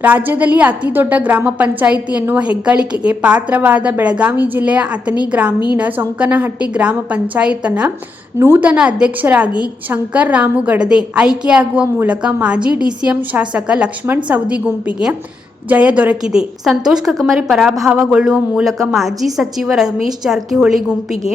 ರಾಜ್ಯದಲ್ಲಿ ಅತಿ ದೊಡ್ಡ ಗ್ರಾಮ ಪಂಚಾಯಿತಿ ಎನ್ನುವ ಹೆಗ್ಗಳಿಕೆಗೆ ಪಾತ್ರವಾದ ಬೆಳಗಾವಿ ಜಿಲ್ಲೆಯ ಅಥಣಿ ಗ್ರಾಮೀಣ ಸೊಂಕನಹಟ್ಟಿ ಗ್ರಾಮ ಪಂಚಾಯತ್ನ ನೂತನ ಅಧ್ಯಕ್ಷರಾಗಿ ಶಂಕರ್ ರಾಮು ಗಡದೆ ಆಯ್ಕೆಯಾಗುವ ಮೂಲಕ ಮಾಜಿ ಡಿಸಿಎಂ ಶಾಸಕ ಲಕ್ಷ್ಮಣ್ ಸೌದಿ ಗುಂಪಿಗೆ ಜಯ ದೊರಕಿದೆ. ಸಂತೋಷ್ ಕಕಮರಿ ಪರಾಭವಗೊಳ್ಳುವ ಮೂಲಕ ಮಾಜಿ ಸಚಿವ ರಮೇಶ್ ಜಾರಕಿಹೊಳಿ ಗುಂಪಿಗೆ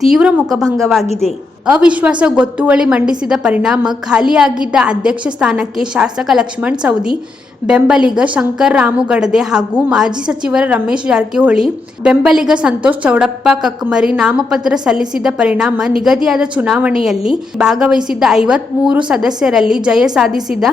ತೀವ್ರ ಮುಖಭಂಗವಾಗಿದೆ. ಅವಿಶ್ವಾಸ ಗೊತ್ತುವಳಿ ಮಂಡಿಸಿದ ಪರಿಣಾಮ ಖಾಲಿಯಾಗಿದ್ದ ಅಧ್ಯಕ್ಷ ಸ್ಥಾನಕ್ಕೆ ಶಾಸಕ ಲಕ್ಷ್ಮಣ್ ಸವದಿ ಬೆಂಬಲಿಗ ಶಂಕರ್ ರಾಮುಗಡದೆ ಹಾಗೂ ಮಾಜಿ ಸಚಿವರ ರಮೇಶ್ ಜಾರಕಿಹೊಳಿ, ಬೆಂಬಲಿಗ ಸಂತೋಷ್ ಚೌಡಪ್ಪ ಕಕ್ಮರಿ ನಾಮಪತ್ರ ಸಲ್ಲಿಸಿದ ಪರಿಣಾಮ ನಿಗದಿಯಾದ ಚುನಾವಣೆಯಲ್ಲಿ ಭಾಗವಹಿಸಿದ್ದ ಐವತ್ಮೂರು ಸದಸ್ಯರಲ್ಲಿ ಜಯ ಸಾಧಿಸಿದ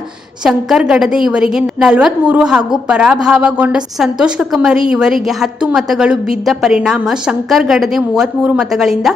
ಶಂಕರ್ ಗಡದೆ ಇವರಿಗೆ ನಲವತ್ಮೂರು ಹಾಗೂ ಪರಾಭಾವಗೊಂಡ ಸಂತೋಷ್ ಕಕ್ಕಮರಿ ಇವರಿಗೆ ಹತ್ತು ಮತಗಳು ಬಿದ್ದ ಪರಿಣಾಮ ಶಂಕರ್ ಗಡದೆ ಮೂವತ್ಮೂರು ಮತಗಳಿಂದ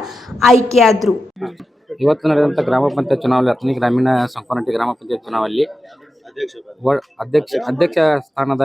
ಆಯ್ಕೆಯಾದ್ರು. ಇವತ್ತು ನಡೆದಂತ ಗ್ರಾಮ ಪಂಚಾಯತ್ ಚುನಾವಣೆ ಹತ್ತನೇ ಗ್ರಾಮೀಣ ಸಂಕೋನಟ್ಟಿ ಗ್ರಾಮ ಪಂಚಾಯತ್ ಚುನಾವಣೆಯಲ್ಲಿ ಅಧ್ಯಕ್ಷ ಅಧ್ಯಕ್ಷ ಸ್ಥಾನದ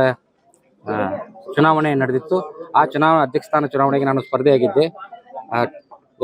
ಚುನಾವಣೆ ನಡೆದಿತ್ತು. ಆ ಚುನಾವಣೆ ಅಧ್ಯಕ್ಷ ಸ್ಥಾನ ಚುನಾವಣೆಗೆ ನಾನು ಸ್ಪರ್ಧೆಯಾಗಿದ್ದೆ.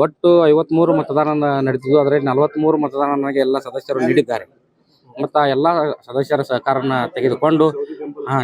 ಒಟ್ಟು ಐವತ್ಮೂರು ಮತದಾನ ನಡೆದಿದ್ದು ಅದರಲ್ಲಿ ನಲವತ್ಮೂರು ಮತದಾನ ನನಗೆ ಎಲ್ಲ ಸದಸ್ಯರು ನೀಡಿದ್ದಾರೆ. ಮತ್ತು ಆ ಎಲ್ಲ ಸದಸ್ಯರ ಸಹಕಾರನ ತೆಗೆದುಕೊಂಡು ಹಾ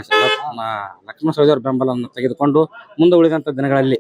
ಲಕ್ಷ್ಮಣ ಸಹೋದರ ಬೆಂಬಲವನ್ನು ತೆಗೆದುಕೊಂಡು ಮುಂದೆ ಉಳಿದಂಥ ದಿನಗಳಲ್ಲಿ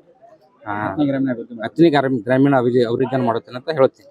ಹತ್ತನೇ ಗ್ರಾಮೀಣ ಗ್ರಾಮೀಣ ಅಭಿವೃದ್ಧಿ ಅಭಿವೃದ್ಧಿಯನ್ನು ಮಾಡುತ್ತೇನೆ ಅಂತ ಹೇಳ್ತೀನಿ.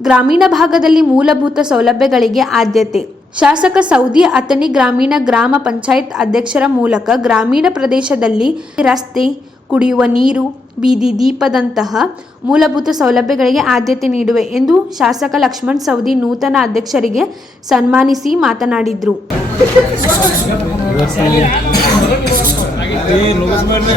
ಗ್ರಾಮೀಣ ಭಾಗದಲ್ಲಿ ಮೂಲಭೂತ ಸೌಲಭ್ಯಗಳಿಗೆ ಆದ್ಯತೆ. ಶಾಸಕ ಸೌದಿ ಅಥಣಿ ಗ್ರಾಮೀಣ ಗ್ರಾಮ ಪಂಚಾಯತ್ ಅಧ್ಯಕ್ಷರ ಮೂಲಕ ಗ್ರಾಮೀಣ ಪ್ರದೇಶದಲ್ಲಿ ರಸ್ತೆ, ಕುಡಿಯುವ ನೀರು, ಬೀದಿ ದೀಪದಂತಹ ಮೂಲಭೂತ ಸೌಲಭ್ಯಗಳಿಗೆ ಆದ್ಯತೆ ನೀಡುವೆ ಎಂದು ಶಾಸಕ ಲಕ್ಷ್ಮಣ್ ಸೌದಿ ನೂತನ ಅಧ್ಯಕ್ಷರಿಗೆ ಸನ್ಮಾನಿಸಿ ಮಾತನಾಡಿದ್ರು.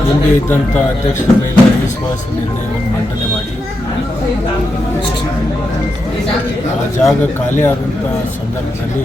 ಹಿಂದೆ ಇದ್ದಂಥ ಅಧ್ಯಕ್ಷರ ಮೇಲೆ ಅವಿಶ್ವಾಸ ನಿರ್ಣಯವನ್ನು ಮಂಡನೆ ಮಾಡಿ. ಆ ಜಾಗ ಖಾಲಿ ಆದಂಥ ಸಂದರ್ಭದಲ್ಲಿ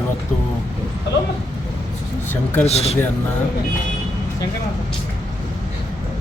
ಇವತ್ತು ಶಂಕರ್ ಗಡದೆಯನ್ನು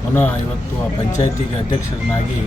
ಪುನಃ ಇವತ್ತು ಆ ಪಂಚಾಯತಿಗೆ ಅಧ್ಯಕ್ಷರನ್ನಾಗಿ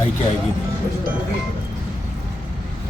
ಆಯ್ಕೆಯಾಗಿದೆ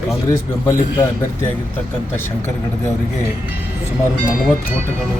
ಕಾಂಗ್ರೆಸ್ ಬೆಂಬಲಿತ ಅಭ್ಯರ್ಥಿಯಾಗಿರ್ತಕ್ಕಂಥ ಶಂಕರ್ ಗಡದೆ ಅವರಿಗೆ ಸುಮಾರು ನಲವತ್ತು ಓಟುಗಳು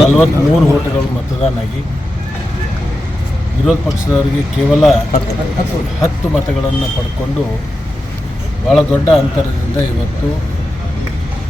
ನಲವತ್ತ್ಮೂರು ಓಟುಗಳು ಮತದಾನ ಆಗಿ ವಿರೋಧ ಪಕ್ಷದವರಿಗೆ ಕೇವಲ ಹತ್ತು ಮತಗಳನ್ನು ಪಡ್ಕೊಂಡು ಭಾಳ ದೊಡ್ಡ ಅಂತರದಿಂದ ಇವತ್ತು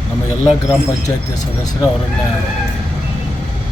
ನಮ್ಮ ಎಲ್ಲ ಗ್ರಾಮ ಪಂಚಾಯತಿ ಸದಸ್ಯರು ಅವರನ್ನು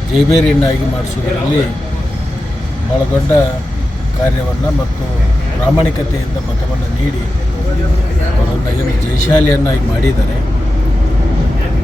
ಜೈಬೇರಿಯನ್ನಾಗಿ ಮಾಡಿಸೋದರಲ್ಲಿ ಭಾಳ ದೊಡ್ಡ ಕಾರ್ಯವನ್ನು ಮತ್ತು ಪ್ರಾಮಾಣಿಕತೆಯಿಂದ ಮತವನ್ನು ನೀಡಿ ಏನು ಮಾಡಿದ್ದಾರೆ.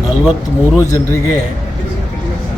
ನಲವತ್ತ್ಮೂರು ಜನರಿಗೆ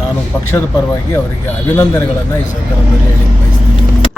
ನಾನು ಪಕ್ಷದ ಪರವಾಗಿ ಅವರಿಗೆ ಅಭಿನಂದನೆಗಳನ್ನು ಈ ಸಂದರ್ಭದಲ್ಲಿ ಹೇಳಿ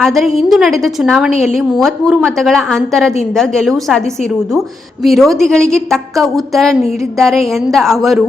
ಆದರೆ ಇಂದು ನಡೆದ ಚುನಾವಣೆಯಲ್ಲಿ ಮೂವತ್ಮೂರು ಮತಗಳ ಅಂತರದಿಂದ ಗೆಲುವು ಸಾಧಿಸಿರುವುದು ವಿರೋಧಿಗಳಿಗೆ ತಕ್ಕ ಉತ್ತರ ನೀಡಿದ್ದಾರೆ ಎಂದ ಅವರು,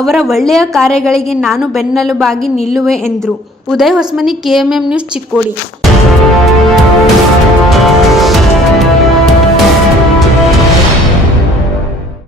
ಅವರ ಒಳ್ಳೆಯ ಕಾರ್ಯಗಳಿಗೆ ನಾನು ಬೆನ್ನೆಲುಬಾಗಿ ನಿಲ್ಲುವೆ ಎಂದರು. Uday Hosmani, KMM news Chikkodi.